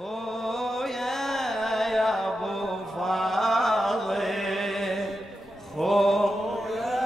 خويا يا ابو فاضل خويا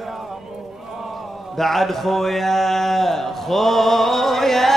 يا ابو فاضل بعد خويا خويا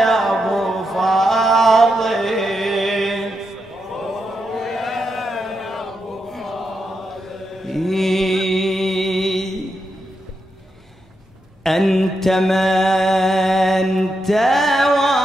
يا ابو فاضل. أنت من توارى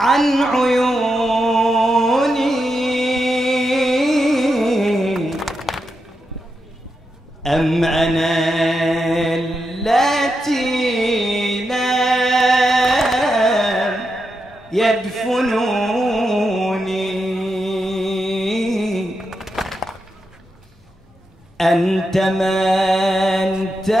أنت من توارى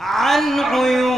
عن عيوني.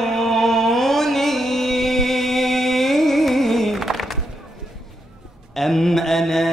أم أنا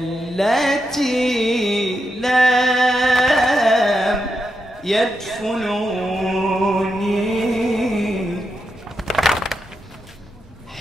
التي لم يدفنوني؟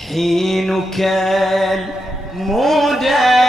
حينك المدمع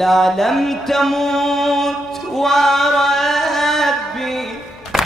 لا لم تموت وربي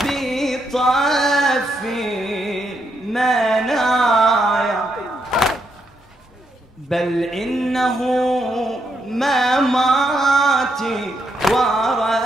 بطف المنايا بل إنه ما مات وربي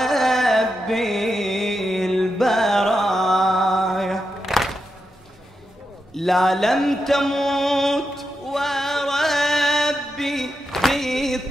لا لم تموت وربي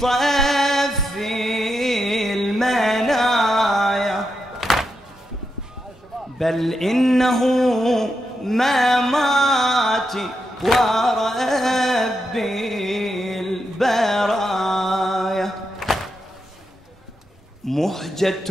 بطف المنايا. بل إنه ما مات وربي البرايا. مهجة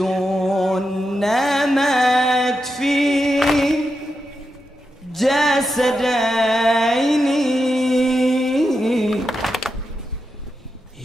نمت في جسدين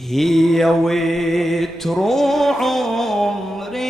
هي وتر عمرين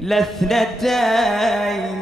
لاثنتين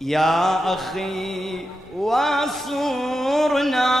يا أخي وصرنا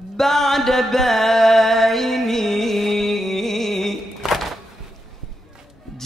بعد بيني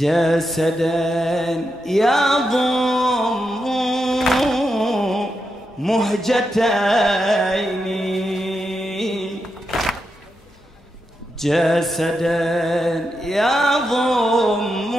جسدا يضم مهجتين. جسدا يضم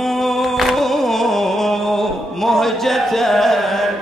مهجتين.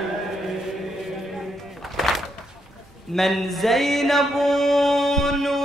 من زينب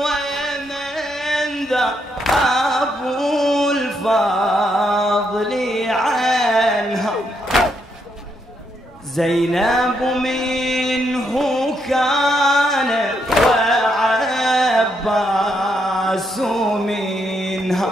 ومن ذا أبو الفضل زينب منه كان وعباس منها.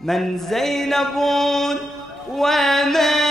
من زينب ومن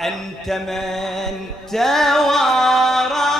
أنت من توارى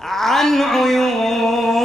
عن عيوني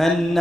من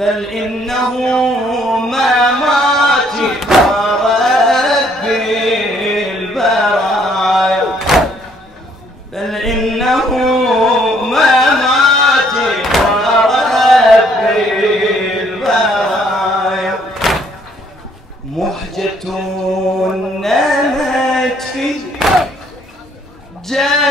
بل إنه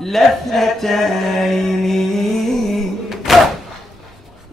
لاثنتين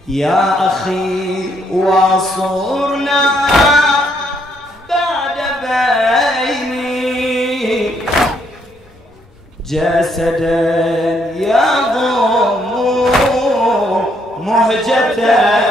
يا أخي واصرنا بعد بيني جسدا يضم مهجتين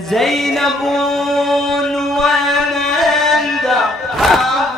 زينب ومن ذهب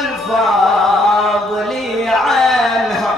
الفاضل عنها.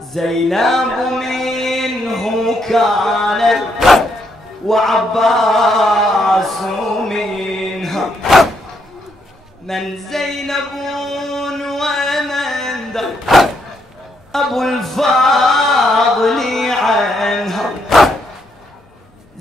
زينب منه كانت وعباس منها. من زينب ومن ذهب أبو الفاضل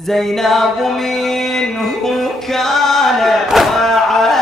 زينب منه كان وعباس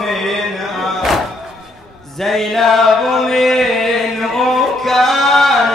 منها. زينب منه كان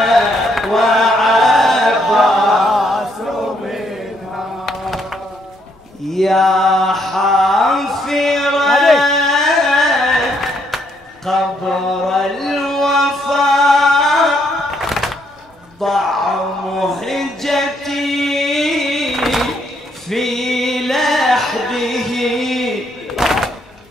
وعباس منها. يا حافرا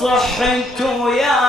صحت يا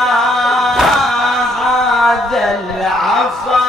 هذا العفا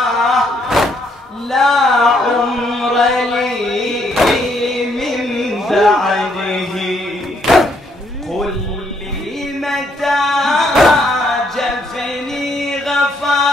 لا عمر لي من بعده. قل لي متى جفني غفا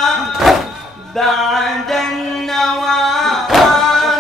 بعد النوى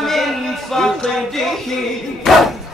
من فقده.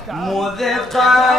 مذ قال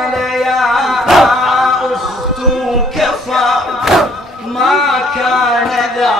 كان ذا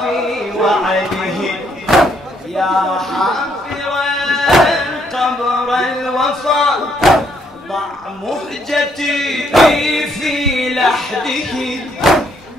في وعده. يا حافرا قبر الوفاء ضع مهجتي في لحده.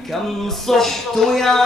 كم صحت يا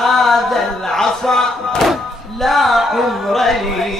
هذا العفا لا عمر لي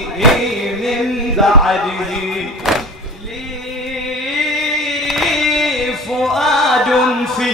من بعده. لي فؤاد في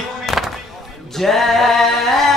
جسد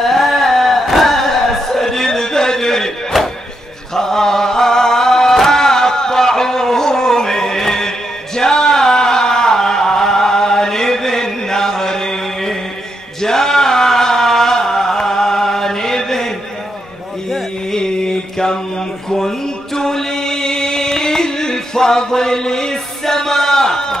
للفضل السماء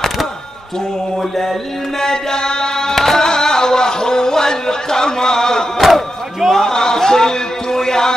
طول المدى وهو القمر. ما خلت يا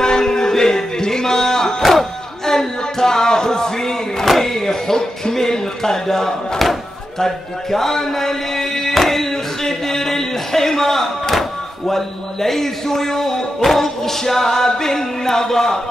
من بالدماء ألقاه في حكم القدر. قد كان للخدر الحمى والليث يغشى بالنظر.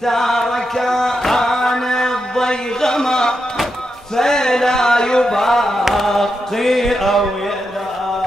ثارك عن الضيغما فلا يبقي أو يدا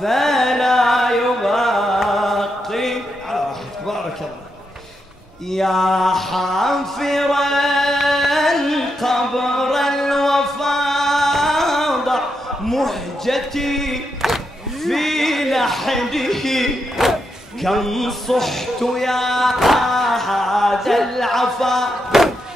فلا يبقي على راحتك بارك الله. يا حافرا قبر الوفاء ضع مهجتي في لحده. كم صحت يا هذا العفا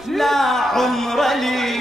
لا عمر لي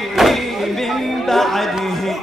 من بعده.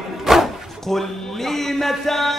قل لي متى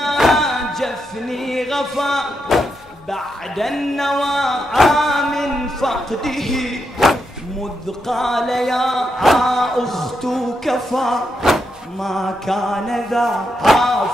جفني غفا بعد النوى من فقده. مذ قال يا أخت كفى ما كان ذا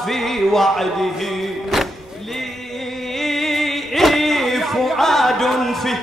في وعده. لي فؤاد في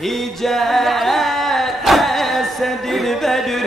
إيجاد أسد البدر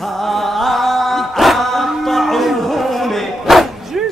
قاطعوه من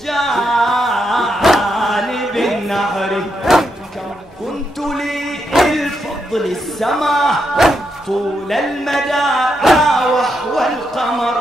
جانب النهر. كنت لي الفضل السماء طول المدى وحو القمر.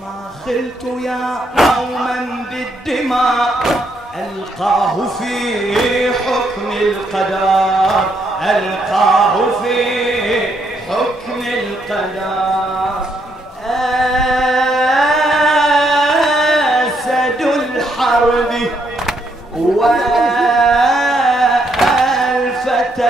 ما خلت يا قوما بالدماء ألقاه في حكم القدر. ألقاه في حكم القدر. أسد الحرب والفتى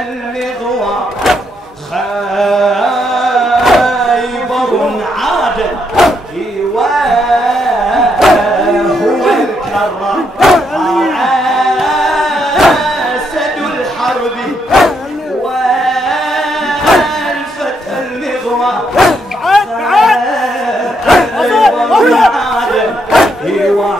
المغوى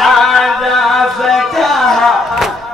هذا فتاها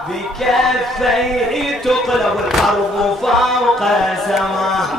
بكفيه تقلب الأرض فوق سماها.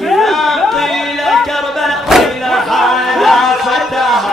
إذا قيل كربلاء قيل هذا فتاها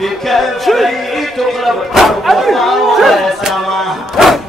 بكفيه تقلب الأرض فوق سماها.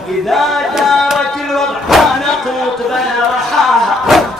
إذا دارت الوضع كان قطبا رحاها.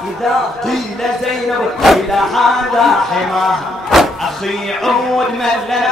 إذا قيل زينب قيل هذا حماها. أخي عود ملنا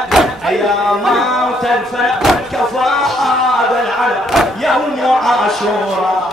يا موت الفنا كفى هذا العلم يوم عاشوراء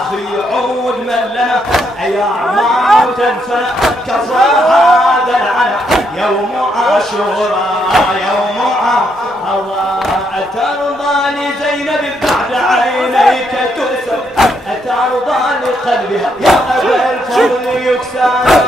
أخي عود ملنا يا موت الفنا كفى هذا العلم يوم عاشوراء يوم عاشوراء أترضى لزينب بعد عينيك تؤسف أترضى لقلبها يا أبا الفضل يكسر.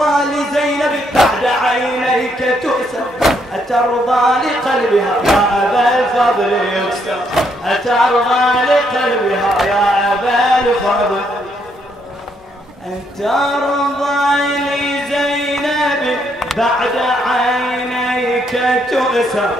أترضى لزينب بعد عينيك تؤسف. أترضى لقلبها يا أبا الفضل. يكسر أترضى لقلبها يا أبا الفضل. أترضى لزينب بعد عينيك تؤسر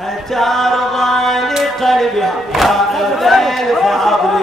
أترضى لقلبها يا أبا الفضل.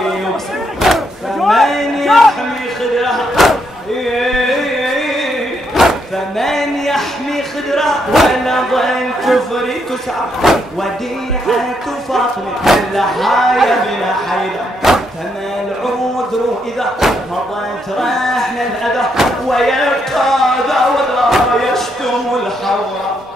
ظل كفري تسعى وديعة فاطمة لها من حيدر. فما العذر إذا مضت رحنا الأذى ويبقى ذا وذا يشتم الحوى